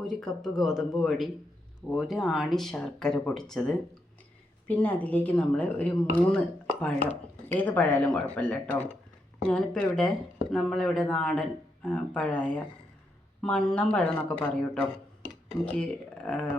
ഒരു കപ്പ് ഗോതമ്പ് പൊടി ഒരു ആണി ശർക്കര പൊടിച്ചത്. പിന്നെ അതിലേക്ക് നമ്മൾ ഒരു മൂന്ന് പഴം. ഏത് പഴമായാലും കുഴപ്പമില്ല കേട്ടോ. ഞാനിപ്പോൾ ഇവിടെ നമ്മളിവിടെ നാടൻ പഴമായ മണ്ണം പഴം എന്നൊക്കെ പറയും കേട്ടോ. എനിക്ക്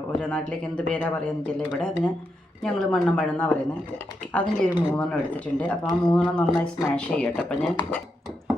ഓരോ നാട്ടിലേക്ക് എന്ത് പേരാ പറയുക എനിക്കല്ല ഇവിടെ അതിന് ഞങ്ങൾ മണ്ണം പഴം എന്നാണ് പറയുന്നത് അതിന്റെ ഒരു മൂന്നെണ്ണം എടുത്തിട്ടുണ്ട്. അപ്പോൾ ആ മൂന്നെണ്ണം നന്നായി സ്മാഷ് ചെയ്യും കേട്ടോ. അപ്പോൾ ഞാൻ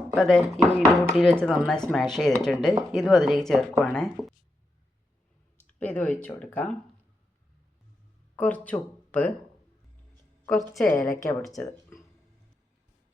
അപ്പോൾ അതെ ഈ ഇടിമുട്ടിയിൽ വെച്ച് നന്നായി സ്മാഷ് ചെയ്തിട്ടുണ്ട്. ഇതും അതിലേക്ക് ചേർക്കുവാണേ. ഇത് ഒഴിച്ചു കൊടുക്കാം. കുറച്ച് ഉപ്പ് കുറച്ച് ഏലക്ക പൊടിച്ചത്.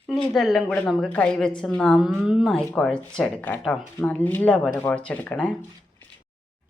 ഇനി ഇതെല്ലാം കൂടെ നമുക്ക് കൈവച്ച് നന്നായി കുഴച്ചെടുക്കാം കേട്ടോ. നല്ലപോലെ കുഴച്ചെടുക്കണേ.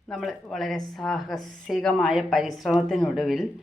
നമ്മൾ വളരെ സാഹസികമായ പരിശ്രമത്തിനൊടുവിൽ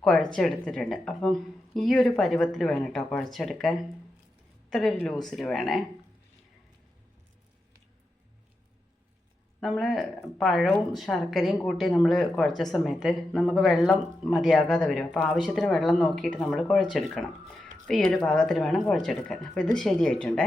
കുഴച്ചെടുത്തിട്ടുണ്ട്. അപ്പം ഈ ഒരു പരുവത്തിൽ വേണം കേട്ടോ കുഴച്ചെടുക്കാൻ. ഇത്ര ഒരു ലൂസിൽ വേണേ. നമ്മൾ പഴവും ശർക്കരയും കൂട്ടി നമ്മൾ കുഴച്ച സമയത്ത് നമുക്ക് വെള്ളം മതിയാകാതെ വരും. അപ്പോൾ ആവശ്യത്തിന് വെള്ളം നോക്കിയിട്ട് നമ്മൾ കുഴച്ചെടുക്കണം. അപ്പോൾ ഈ ഒരു പാകത്തിൽ വേണം കുഴച്ചെടുക്കാൻ. അപ്പോൾ ഇത് ശരിയായിട്ടുണ്ടേ.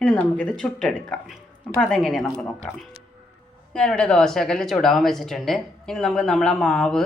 ഇനി നമുക്കിത് ചുട്ടെടുക്കാം. അപ്പോൾ അതെങ്ങനെയാണ് നമുക്ക് നോക്കാം. ഞാനിവിടെ ദോശക്കല്ല് ചുടാൻ വെച്ചിട്ടുണ്ട്. ഇനി നമുക്ക് നമ്മളെ മാവ്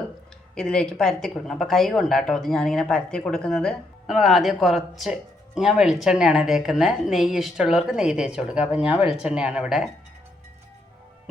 ഇതിലേക്ക് പരത്തി കൊടുക്കണം. അപ്പോൾ കൈ കൊണ്ടാട്ടോ ഇത് ഞാനിങ്ങനെ പരത്തി കൊടുക്കുന്നത്. നമുക്ക് ആദ്യം കുറച്ച് ഞാൻ വെളിച്ചെണ്ണയാണ് തേക്കുന്നത്. നെയ്യ് ഇഷ്ടമുള്ളവർക്ക് നെയ്യ് തേച്ച് കൊടുക്കുക. അപ്പോൾ ഞാൻ വെളിച്ചെണ്ണയാണ് ഇവിടെ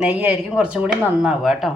നെയ്യായിരിക്കും കുറച്ചും കൂടി നന്നാവുക കേട്ടോ.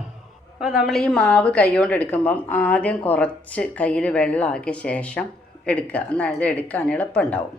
അപ്പോൾ നമ്മൾ ഈ മാവ് കൈകൊണ്ട് എടുക്കുമ്പം ആദ്യം കുറച്ച് കയ്യിൽ വെള്ളമാക്കിയ ശേഷം എടുക്കുക. എന്നാൽ ഇത് എടുക്കാൻ എളുപ്പമുണ്ടാവും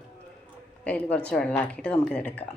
കയ്യിൽ കുറച്ച് വെള്ളമാക്കിയിട്ട് നമുക്കിത് എടുക്കാം.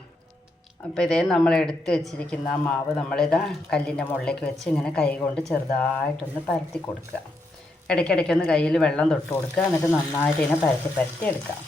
അപ്പോൾ ഇതേ നമ്മൾ എടുത്ത് വെച്ചിരിക്കുന്ന ആ മാവ് നമ്മളിതാ കല്ലിന്റെ മുകളിലേക്ക് വെച്ച് ഇങ്ങനെ കൈ കൊണ്ട് ചെറുതായിട്ടൊന്ന് പരത്തി കൊടുക്കുക. ഇടയ്ക്കിടയ്ക്കൊന്ന് കയ്യിൽ വെള്ളം തൊട്ട് കൊടുക്കുക. എന്നിട്ട് നന്നായിട്ട് ഇതിനെ പരത്തി പരത്തി എടുക്കാം.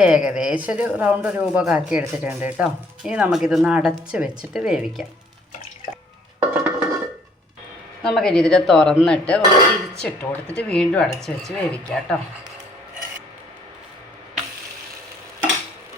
ഏകദേശം ഒരു റൗണ്ട് രൂപ കാക്കി എടുത്തിട്ടുണ്ട് കേട്ടോ. ഇനി നമുക്കിതൊന്ന് അടച്ച് വെച്ചിട്ട് വേവിക്കാം. നമുക്കിനി ഇതിനെ തുറന്നിട്ട് ഒന്ന് തിരിച്ചിട്ട് കൊടുത്തിട്ട് വീണ്ടും അടച്ച് വെച്ച് വേവിക്കാം കേട്ടോ.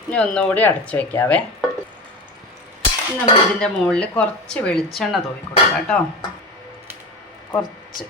ഇനി ഒന്നുകൂടി അടച്ച് വെക്കാവേ. ഇനി നമ്മൾ ഇതിന്റെ മുകളിൽ കുറച്ച് വെളിച്ചെണ്ണ തൂവി കൊടുക്കാം കേട്ടോ. കുറച്ച്.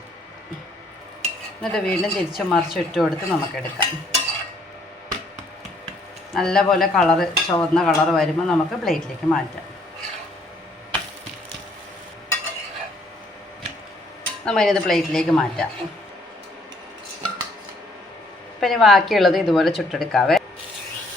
എന്നിട്ട് വീണ്ടും തിരിച്ച് മറിച്ചിട്ട് കൊടുത്ത് നമുക്കെടുക്കാം നല്ല പോലെ കളറ് ചുവന്ന കളർ വരുമ്പോൾ നമുക്ക് പ്ലേറ്റിലേക്ക് മാറ്റാം. നമ്മളിത് പ്ലേറ്റിലേക്ക് മാറ്റാം. ഇപ്പം ഇനി ബാക്കിയുള്ളത് ഇതുപോലെ ചുട്ടെടുക്കാവേ.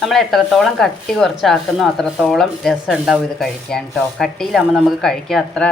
നമ്മൾ എത്രത്തോളം കട്ടി കുറച്ചാക്കുന്നോ അത്രത്തോളം രസം ഉണ്ടാവും ഇത് കഴിക്കാൻ കേട്ടോ കട്ടിയിലാകുമ്പോൾ നമുക്ക് കഴിക്കാൻ അത്ര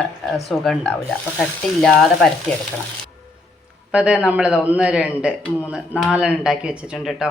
സുഖം ഉണ്ടാവില്ല. അപ്പോൾ കട്ടിയില്ലാതെ പരത്തിയെടുക്കണം അപ്പോൾ അത് നമ്മളിത് ഒന്ന് രണ്ട് മൂന്ന് നാലെണ്ണം ഉണ്ടാക്കി വെച്ചിട്ടുണ്ട് കേട്ടോ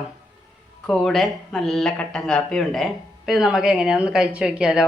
കൂടെ നല്ല കട്ടൻ കാപ്പിയുണ്ട്. അപ്പോൾ ഇത് നമുക്ക് എങ്ങനെയാണെന്ന് കഴിച്ചു നോക്കിയാലോ?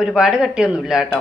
ഒരുപാട് കട്ടിയൊന്നുമില്ല കേട്ടോ.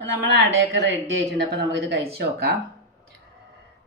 നമ്മൾ അടയൊക്കെ റെഡി ആയിട്ടുണ്ട്. അപ്പോൾ നമുക്കിത് കഴിച്ചു നോക്കാം.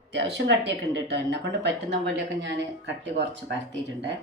അത്യാവശ്യം കട്ടിയൊക്കെ ഉണ്ട് കേട്ടോ. എന്നെ കൊണ്ട് പറ്റുന്ന പോലെയൊക്കെ ഞാൻ കട്ടി കുറച്ച് പരത്തിയിട്ടുണ്ട്.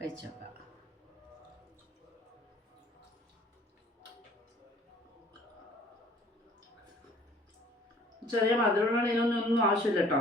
കഴിച്ചു നോക്കാം. ചെറിയ മധുരമുള്ള ഇതിനൊന്നും ആവശ്യമില്ല കേട്ടോ.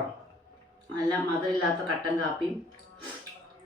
നല്ല മധുരമില്ലാത്ത കട്ടൻ കാപ്പിയും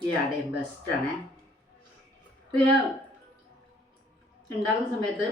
ഈ അടയും ബെസ്റ്റാണേ പിന്നെ ഉണ്ടാക്കുന്ന സമയത്ത്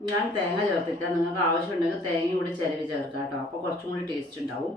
ഞാൻ തേങ്ങ ചേർത്തിട്ട നിങ്ങൾക്ക് ആവശ്യമുണ്ടെങ്കിൽ തേങ്ങയും കൂടി ചിലവ് ചേർക്കാം കേട്ടോ. അപ്പോൾ കുറച്ചും കൂടി ടേസ്റ്റ് ഉണ്ടാവും.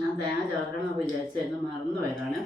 ഞാൻ തേങ്ങ ചേർക്കണം എന്ന് വിചാരിച്ചായിരുന്നു മറന്നു പോയതാണ്.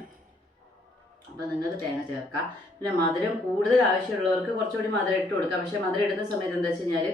അപ്പോൾ നിങ്ങൾക്ക് തേങ്ങ ചേർക്കാം. പിന്നെ മധുരം കൂടുതൽ ആവശ്യമുള്ളവർക്ക് കുറച്ചുകൂടി മധുരം ഇട്ട് കൊടുക്കാം. പക്ഷേ മധുരം ഇടുന്ന സമയത്ത് എന്താ വെച്ച് കഴിഞ്ഞാൽ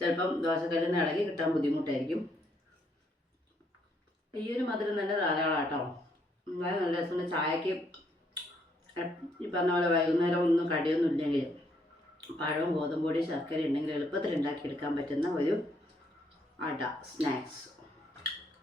ചിലപ്പം ദോശക്കല്ലിൽ നിന്ന് ഇളകി കിട്ടാൻ ബുദ്ധിമുട്ടായിരിക്കും. ഈ ഒരു മധുരം തന്നെ ധാരാളം കേട്ടോ വളരെ നല്ല രസമുണ്ട്. ചായക്ക് ഈ പറഞ്ഞ പോലെ വൈകുന്നേരം ഒന്നും കടിയൊന്നും ഇല്ലെങ്കിൽ പഴവും ഗോതമ്പൊടി ശർക്കര ഉണ്ടെങ്കിൽ എളുപ്പത്തിൽ ഉണ്ടാക്കിയെടുക്കാൻ പറ്റുന്ന ഒരു അട സ്നാക്സ്.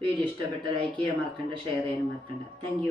വീഡിയോ ഇഷ്ടപ്പെട്ട ലൈക്ക് ചെയ്യാൻ മറക്കണ്ട ഷെയർ ചെയ്യാനും മറക്കണ്ട. താങ്ക്